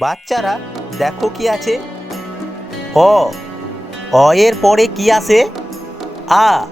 বাচ্চারা, দেখো কি আছে? অ অ এর পরে কি আসে আ।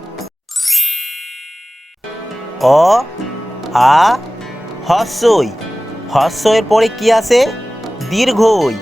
অ, আ, হস্যই। হস্য এর পরে কি আসে দীর্ঘই।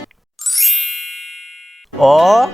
অ,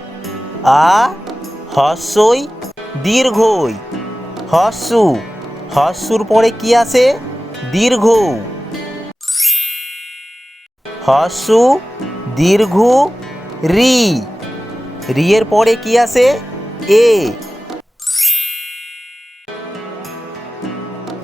আ, হস্যই, দীর্ঘই। হস্যু। হস্যুর পরে কি আসে দীর্ঘ হস্যু দীর্ঘ, রি। রি এর পরে কি আসে এ।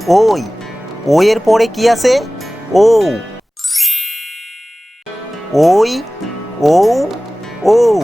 ওই। ও এর পরে কি আসে ও। ওই ও ও